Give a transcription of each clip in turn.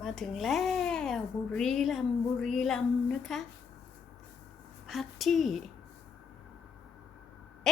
มาถึงแล้วบุรีรัมบุรีรัมนะคะ พักที่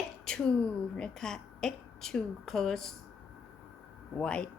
X2 นะคะ X2 Coast White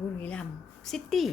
บุรีรัมซิตี้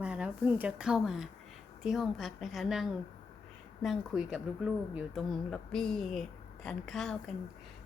มาแล้วเพิ่งจะเข้ามาที่ห้องพักนะคะ นั่งนั่งคุยกับลูกๆ อยู่ตรงล็อบบี้ ทานข้าวกัน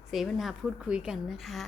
เสวนาพูดคุยกันนะคะ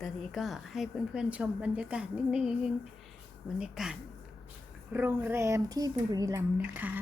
ตอนนี้ก็ให้เพื่อนๆชมบรรยากาศนิดนึงบรรยากาศโรงแรมที่บุรีรัมย์นะคะ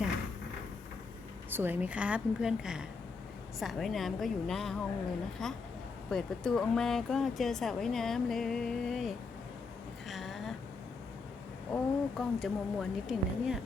ค่ะ สวยไหมคะเพื่อนๆค่ะสระว่ายน้ำก็อยู่หน้าห้องเลยนะคะ เปิดประตูออกมาก็เจอสระว่ายน้ำเลยนะคะโอ้กล้องจะมัวมวนิดนึงนะเนี่ย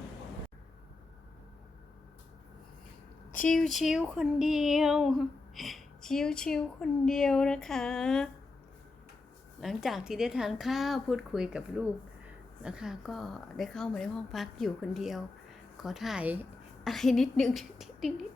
ชิวๆคนเดียว ชิวๆคนเดียวนะคะ หลังจากที่ได้ทานข้าวพูดคุยกับลูกนะคะ ก็ได้เข้ามาในห้องพักอยู่คนเดียว ขอถ่ายอะไรนิดนึงนิดนึงนิด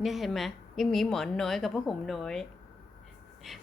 เนี่ยเห็นไหมยังมีหมอนน้อยกับผ้าห่มน้อย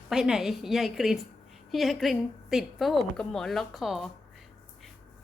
ไปไหนยายกรินยายกรินติดผ้าห่มกับหมอนล็อกคอ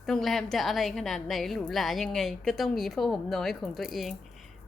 โรงแรมจะอะไรขนาดไหนหรูหรายังไง ก็ต้องมีผ้าห่มน้อยของตัวเอง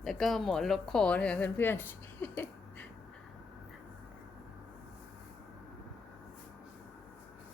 แล้วก็หมอนล็อกคอเถอะเพื่อนๆ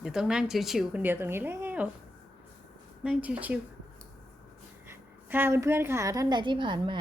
เดี๋ยวต้องนั่งชิวๆคนเดียวตรงนี้แล้ว นั่งชิวๆ ค่ะเพื่อนๆค่ะ ท่านใดที่ผ่านมา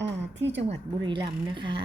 อ่าที่จังหวัดบุรีรัมย์นะคะ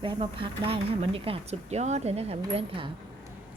แวะมาพักได้นะคะบรรยากาศสุดยอดเลยนะคะเพื่อนๆค่ะ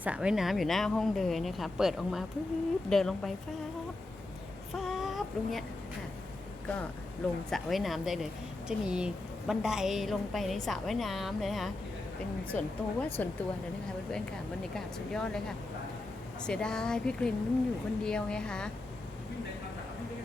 สระว่ายน้ำอยู่หน้าห้องเลยนะคะ เปิดออกมาปุ๊บเดินลงไปฟ้าบฟ้าบตรงเนี้ยค่ะ ก็ ลงสระว่ายน้ำได้เลย จะมีบันไดลงไปในสระว่ายน้ำเลยนะคะ เป็นส่วนตัวว่าส่วนตัวเลยนะคะเพื่อนๆค่ะบรรยากาศสุดยอดเลยค่ะ เสียดายพี่กรินมันอยู่คนเดียวไงคะ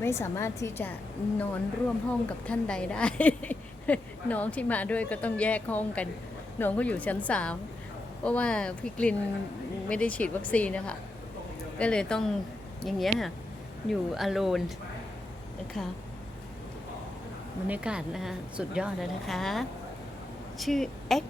ไม่สามารถที่จะนอนร่วมห้องกับท่านใดได้ น้องที่มาด้วยก็ต้องแยกห้องกัน น้องก็อยู่ชั้นสามเพราะว่าพี่กลินไม่ได้ฉีดวัคซีนนะคะ ก็เลยต้องอย่างเงี้ยค่ะ อยู่อโลนนะคะ บรรยากาศนะคะสุดยอดแล้วนะคะ ชื่อ X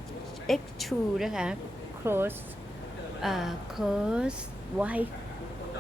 X2 นะคะ Cross เอ่อ Cross White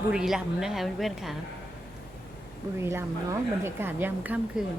บุรีรัมนะคะเพื่อนๆค่ะ บุรีรัมเนาะบรรยากาศยามค่ำคืน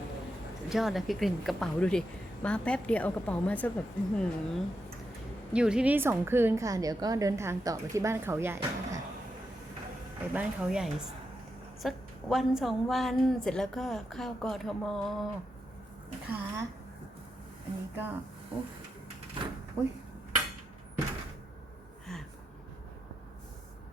สุดยอดนะพี่กลิ่นกระเป๋าดูดิ มาแป๊บเดียวเอากระเป๋ามาซะแบบอยู่ที่นี่สองคืนค่ะ เดี๋ยวก็เดินทางต่อไปที่บ้านเขาใหญ่นะคะไปบ้านเขาใหญ่ วันสองวันเสร็จแล้วก็เข้ากทมนะคะอันนี้ก็อุ้ย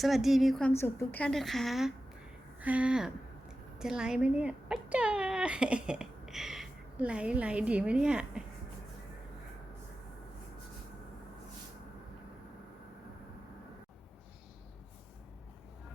สวัสดีมีความสุขทุกท่านนะคะค่ะจะไลฟ์ไหมเนี่ยปัจจาไลฟ์ไลฟ์ดีไหมเนี่ย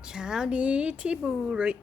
เช้านี้ที่บุรี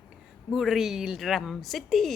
บุรีรัมย์ซิตี้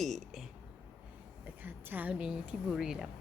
นะคะเช้านี้ที่บุรีรัมย์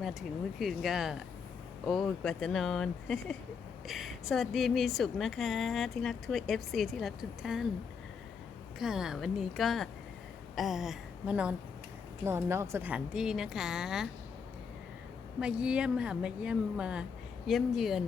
มาถึงเมื่อคืนก็ โอ้กว่าจะนอน สวัสดีมีสุขนะคะ ที่รักทั่ว FC ที่รักทุกท่าน ค่ะ วันนี้ก็เอ่อมานอนนอนนอกสถานที่นะคะ มาเยี่ยมค่ะ มาเยี่ยมมาเยี่ยมเยือน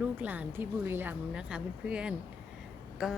ลูกหลานที่บุรีรัมย์นะคะเพื่อนๆก็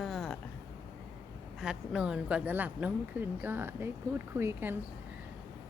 พักนอนก่อนจะหลับน้องเมื่อคืนก็ได้พูดคุยกัน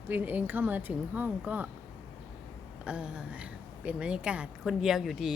วินเองเข้ามาถึงห้องก็เเปลี่ยนบรรยากาศคนเดียวอยู่ดี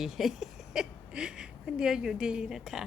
คนเดียวอยู่ดีนะคะ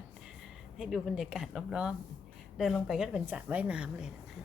ให้ดูบรรยากาศรอบๆ เดินลงไปก็เป็นสระว่ายน้ำเลยนะคะ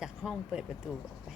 จากห้องเปิดประตูออกไป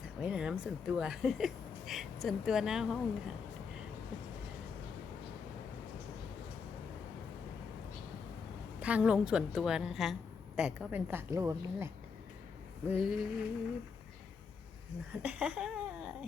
สระว่ายน้ำส่วนตัว ส่วนตัวหน้าห้องค่ะ ทางลงส่วนตัวนะคะ แต่ก็เป็นสระรวมนั่นแหละบื้อ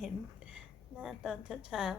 เห็นหน้าตอนเช้าๆ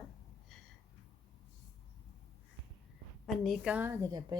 วันนี้ก็จะจะไป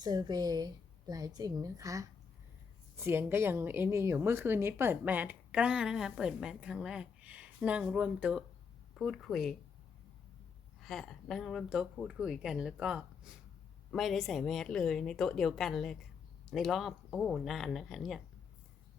เซอร์เวย์หลายสิ่งนะคะ เสียงก็ยังไอ้นี่อยู่เมื่อคืนนี้เปิดแมสกล้านะคะ เปิดแมสครั้งแรก นั่งร่วมโต๊ะพูดคุยค่ะนั่งร่วมโต๊ะพูดคุยกันแล้วก็ ไม่ได้ใส่แมสเลยในโต๊ะเดียวกันเลย ในรอบโอ้นานนะคะเนี่ย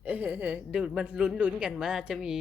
เออดูมันลุ้นๆกันว่าจะมี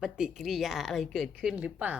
ปฏิกิริยาอะไรเกิดขึ้นหรือเปล่า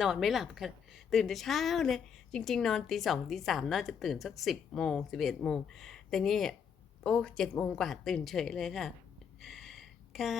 นอนไม่หลับค่ะตื่นแต่เช้าเลย จริง ๆ นอนตีสองตีสามน่าจะตื่นสักสิบโมงสิบเอ็ดโมงแต่นี่ โอ้เจ็ดโมงกว่าตื่นเฉยเลยค่ะ ค่ะ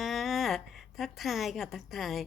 ทักทายค่ะ ทักทาย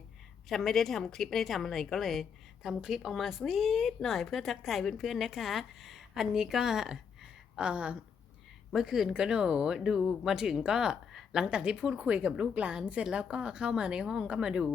ฉันไม่ได้ทำคลิปไม่ได้ทำอะไรก็เลยทำคลิปออกมาสักนิดหน่อยเพื่อทักทายเพื่อนๆนะคะ อันนี้ก็เมื่อคืนก็หนูดูมาถึงก็หลังจากที่พูดคุยกับลูกหลานเสร็จแล้วก็เข้ามาในห้องก็มาดู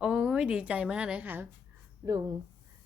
โอ้ยดีใจมากเลยค่ะลุง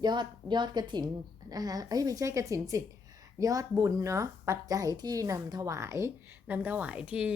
ยอดยอดกระถินนะคะเอ้ยไม่ใช่กระถินสิยอดบุญเนาะปัจจัยที่นำถวายนำถวายที่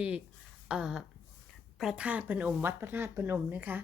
พระธาตุพนม วัดพระธาตุพนมนะคะ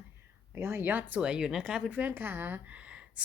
ยอดยอดสวยอยู่นะคะเพื่อนๆค่ะ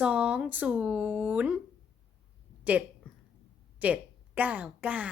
สองศูนย์เจ็ด เจ็ดเก้าเก้า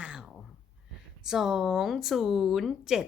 สองศูนย์เจ็ด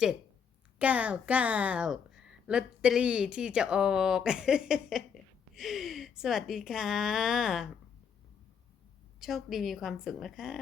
เจ็ดเก้าเก้าลอตเตอรี่ที่จะออก สวัสดีค่ะ โชคดีมีความสุขนะคะ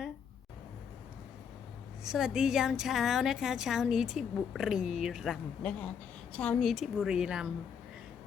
สวัสดียามเช้านะคะ เช้านี้ที่บุรีรัมย์นะคะ เช้านี้ที่บุรีรัมย์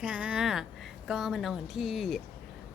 ค่ะ ก็มานอนที่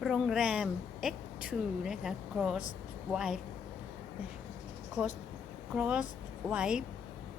โรงแรม X2 นะคะ Cross White Cross Cross White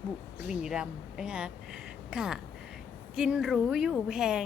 บุรีรัมนะคะค่ะ กินหรูอยู่แพง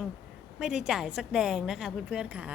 ไม่ได้จ่ายสักแดงนะคะเพื่อนๆค่ะ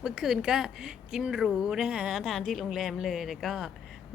เมื่อคืนก็กินหรูนะคะทานที่โรงแรมเลยแล้วก็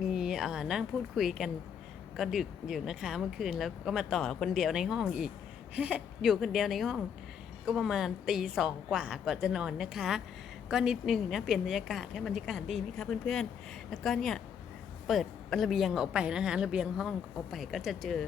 มีนั่งพูดคุยกันก็ดึกอยู่นะคะ เมื่อคืนแล้วก็มาต่อคนเดียวในห้องอีก อยู่คนเดียวในห้อง ก็ประมาณตีสองกว่ากว่าจะนอนนะคะ ก็นิดนึงนะเปลี่ยนบรรยากาศค่ะบรรยากาศดีไหมคะเพื่อนๆ แล้วก็เนี่ยเปิดระเบียงออกไปนะคะระเบียงห้องออกไปก็จะเจอ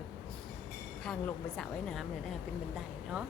ทางลงไปสระว่ายน้ำเลยนะคะเป็นบันไดเนาะ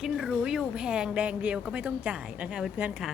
กินหรูอยู่แพงแดงเดียวก็ไม่ต้องจ่ายนะคะเพื่อนๆค่ะ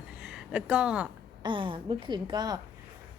แล้วก็เมื่อคืนก็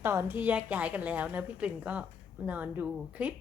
ตอนที่แยกย้ายกันแล้วนะพี่กลิ่นก็นอนดูคลิป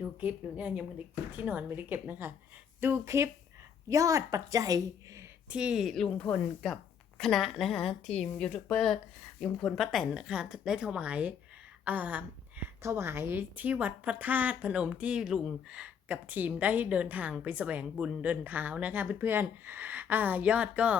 ดูคลิปดูเนี่ยยังไม่ได้ที่นอนไม่ได้เก็บนะคะ ดูคลิป ยอดปัจจัยที่ลุงพลกับคณะนะคะทีมยูทูบเบอร์ลุงพลป้าแตนนะคะได้ถวายถวายที่วัดพระธาตุพนมที่ลุงกับทีมได้เดินทางไปแสวงบุญเดินเท้านะคะเพื่อนๆอ่ายอดก็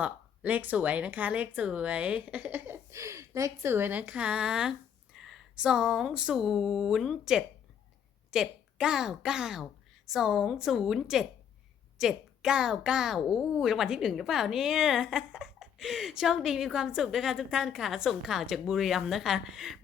เลขสวยนะคะ เลขสวย เลขสวยนะคะสองศูนย์เจ็ดเจ็ดเก้าเก้าสองศูนย์เจ็ดเจ็ด เก้าเก้าอู้รางวัลที่หนึ่งหรือเปล่าเนี่ยโชคดีมีความสุขนะคะทุกท่านค่ะ ส่งข่าวจากบุรีรัมนะคะ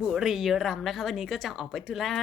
บุรีรัมนะคะ วันนี้ก็จะออกไปธุระ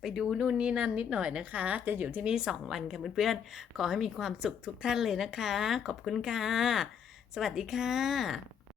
ไปดูนู่นนี่นั่นนิดหน่อยนะคะ จะอยู่ที่นี่สองวันค่ะเพื่อนๆขอให้มีความสุขทุกท่านเลยนะคะ ขอบคุณค่ะ สวัสดีค่ะ